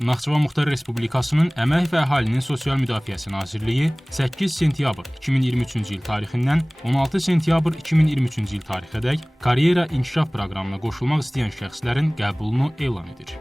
Naxçıvan Muxtar Respublikasının Əmək və Əhalinin Sosial Müdafiəsi Nazirliyi 8 sentyabr 2023-cü il tarixindən 16 sentyabr 2023-cü il tarixədək karyera inkişaf proqramına qoşulmaq istəyən şəxslərin qəbulunu elan edir.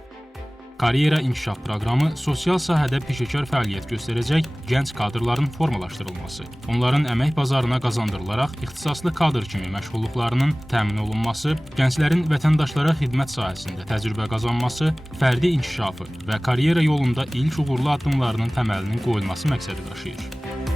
Karyera inkişaf proqramı sosial sahədə peşəkar fəaliyyət göstərəcək gənc kadrların formalaşdırılması, onların əmək bazarına qazandırılaraq ixtisaslı kadr kimi məşğulluqlarının təmin olunması, gənclərin vətəndaşlara xidmət sahəsində təcrübə qazanması, fərdi inkişafı və karyera yolunda ilk uğurlu addımlarının təməlinin qoyulması məqsədi daşıyır.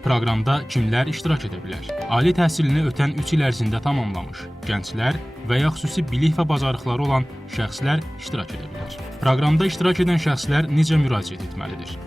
Proqramda kimlər iştirak edə bilər? Ali təhsilini ötən 3 il ərzində tamamlamış gənclər və ya xüsusi bilik və bacarıqları olan şəxslər iştirak edə bilər. Proqramda iştirak edən şəxslər necə müraciət etməlidir?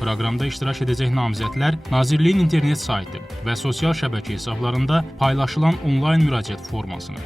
Proqramda iştirak edəcək namizədlər Nazirliyin internet saytı və sosial şəbəkə hesablarında paylaşılan onlayn müraciət formasını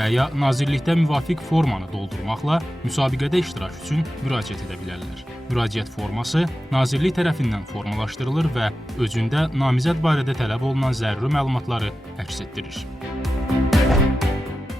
və ya nazirlikdə müvafiq formanı doldurmaqla müsabiqədə iştirak üçün müraciət edə bilərlər. Müraciət forması nazirlik tərəfindən formalaşdırılır və özündə namizəd barədə tələb olunan zəruri məlumatları əks etdirir.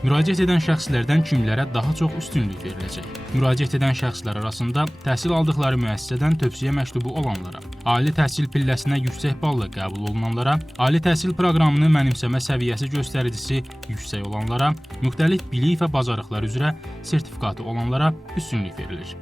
Müraciət edən şəxslərdən kimlərə daha çox üstünlük veriləcək? Müraciət edən şəxslər arasında təhsil aldıqları müəssisədən tövsiyə məktubu olanlara, ali təhsil pilləsinə yüksək balla qəbul olunanlara, ali təhsil proqramını mənimsəmə səviyyəsi göstəricisi yüksək olanlara, müxtəlif bilik və bacarıqlar üzrə sertifikatı olanlara üstünlük verilir.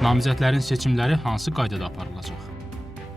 Namizədlərin seçimləri hansı qaydada aparılacaq?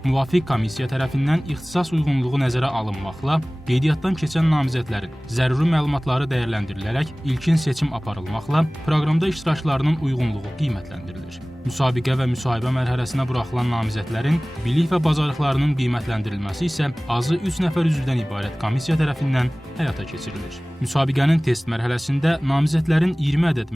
Müvafiq komissiya tərəfindən ixtisas uyğunluğu nəzərə alınmaqla qeydiyyatdan keçən namizədlərin zəruri məlumatları dəyərləndirilərək ilkin seçim aparılmaqla proqramda iştirakçılarının uyğunluğu qiymətləndirilir. Müsabiqə və müsahibə mərhələsinə buraxılan namizədlərin bilik və bacarıqlarının qiymətləndirilməsi isə azı 3 nəfər üzvdən ibarət komissiya tərəfindən həyata keçirilir. Müsabiqənin test mərhələsində namizədlərin 20 ədəd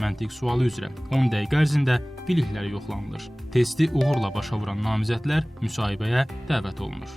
məntiq sualı üzrə 10 dəqiqə ərzində bilikləri yoxlanılır. Testi uğurla başa vuran namizədlər müsahibəyə dəvət olunur.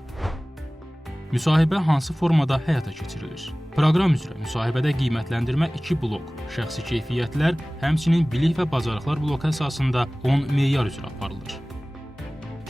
Müsahibə hansı formada həyata keçirilir? Proqram üzrə müsahibədə qiymətləndirmə 2 blok, şəxsi keyfiyyətlər, həmçinin bilik və bacarıqlar bloku əsasında 10 meyar üzrə aparılır.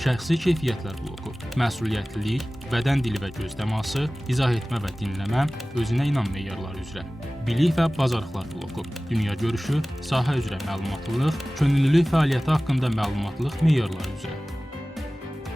Şəxsi keyfiyyətlər bloku, məsuliyyətlilik, bədən dili və göz təması, izah etmə və dinləmə, özünə inam meyarları üzrə. Bilik və bacarıqlar bloku, dünya görüşü, sahə üzrə məlumatlılıq, könüllülük fəaliyyəti haqqında məlumatlılıq meyarları üzrə.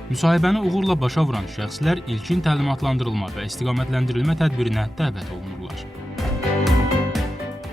Müsahibəni uğurla başa vuran şəxslər ilkin təlimatlandırılma və istiqamətləndirilmə tədbirinə dəvət olunurlar.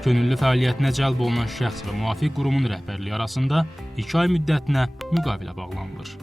Könüllü fəaliyyətinə cəlb olunan şəxs və müvafiq qurumun rəhbərliyi arasında 2 ay müddətinə müqavilə bağlanılır.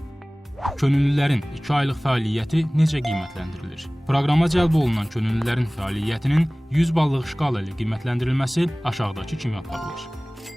Könüllülərin 2 aylıq fəaliyyəti necə qiymətləndirilir? Proqrama cəlb olunan könüllülərin fəaliyyətinin 100 ballıq şkala ilə qiymətləndirilməsi aşağıdakı kimi aparılır.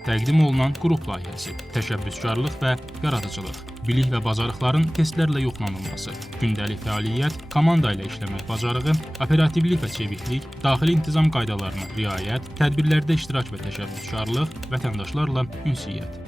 Təqdim olunan qrup layihəsi, təşəbbüskarlıq və yaradıcılıq, bilik və bacarıqların testlərlə yoxlanılması, gündəlik fəaliyyət, komanda ilə işləmək bacarığı, operativlik və çeviklik, daxili intizam qaydalarına riayət, tədbirlərdə iştirak və təşəbbüskarlıq, vətəndaşlarla ünsiyyət.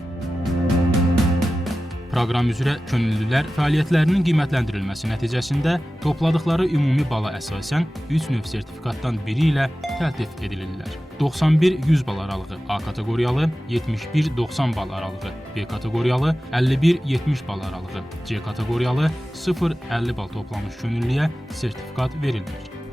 Proqram üzrə könüllülər fəaliyyətlərinin qiymətləndirilməsi nəticəsində topladıqları ümumi bala əsasən 3 növ sertifikatdan biri ilə təltif edilirlər. 91-100 bal aralığı A kateqoriyalı, 71-90 bal aralığı B kateqoriyalı, 51-70 bal aralığı C kateqoriyalı, 0-50 bal toplamış könüllüyə sertifikat verilmir.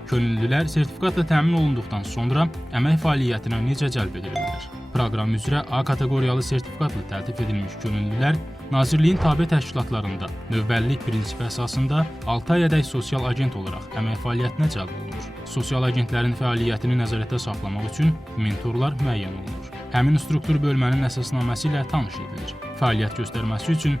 Könüllülər sertifikatla təmin olunduqdan sonra əmək fəaliyyətinə necə cəlb edilirlər? Proqram üzrə A kateqoriyalı sertifikatla təltif edilmiş könüllülər Nazirliyin tabe təşkilatlarında növbəllik prinsipi əsasında 6 ayədək sosial agent olaraq əmək fəaliyyətinə cəlb olunur. Sosial agentlərin fəaliyyətini nəzarətdə saxlamaq üçün mentorlar müəyyən olunur. Həmin struktur bölmənin əsasnaməsi ilə tanış edilir. Fəaliyyət göstərməsi üçün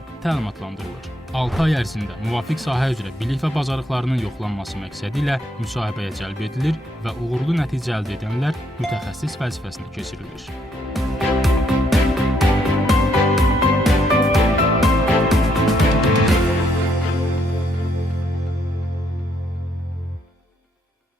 təlimatlandırılır. 6 ay ərzində müvafiq sahə üzrə bilik və bacarıqlarının yoxlanması məqsədi ilə müsahibəyə cəlb edilir və uğurlu nəticə əldə edənlər mütəxəssis vəzifəsinə keçirilir.